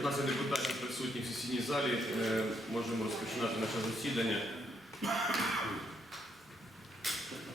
15 депутатів присутні в сесійній залі. Е, Можемо розпочинати наше засідання.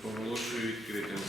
Оголошую відкритим.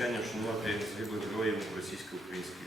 Мовчання вшанувати загиблих героїв у російсько-українській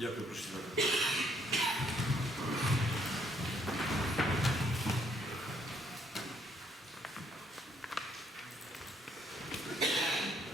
Дякую, прошу.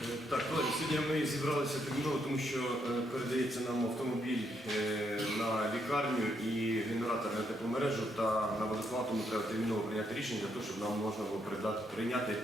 Е, Так, колеги, сьогодні ми зібралися терміново, тому що е, передається нам автомобіль е, на лікарню і генератор на тепломережу та на водоплату ми треба терміново прийняти рішення для того, щоб нам можна було передати, прийняти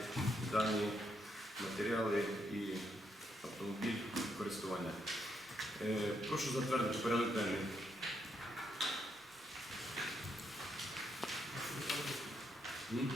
дані матеріали і автомобіль користування. Е, Прошу затвердити порядок денний. М?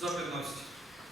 За 15.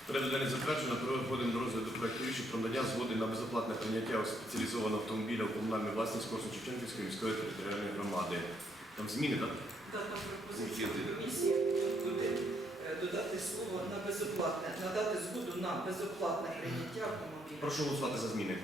Порядок денний затверджено. Переходимо до розгляду проекту рішень про надання згоди на безоплатне прийняття спеціалізованого автомобіля у комунальну власність Корсун-Шевченківської міської територіальної громади. Там зміни, так? Дана пропозиція комісії буде е, додати слово на безоплатне, надати згоду на безоплатне прийняття автомобіля. Прошу голосувати за зміни.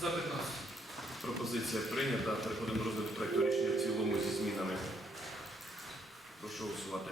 За 15. Пропозиція прийнята. Переходимо до розгляду проекту Прошу голосувати.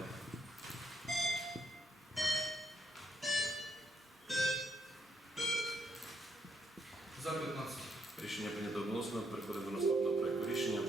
За 15. Рішення прийнято односно. Переходимо до наступного проекту рішення.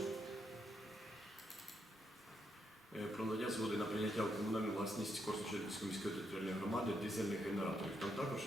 Е, Про надання згоди на прийняття у комунальну власність Корсунчанської міської територіальної громади дизельних генераторів. Там також?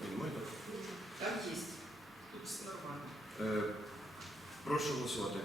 Приймаєте? Так, є. Тут все нормально. Е, Прошу голосувати.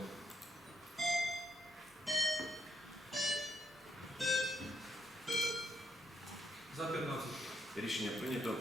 Рішення прийнято.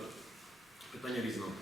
Питання різного.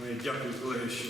Ну, дякуємо колеги, що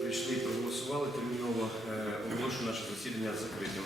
прийшли і проголосували терміново. Е, Оголошую наше засідання закритим.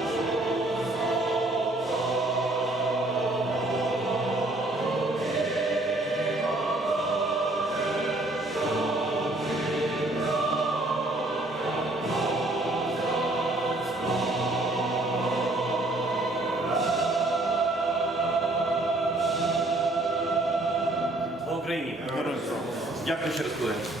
Дякую ще раз, колеги.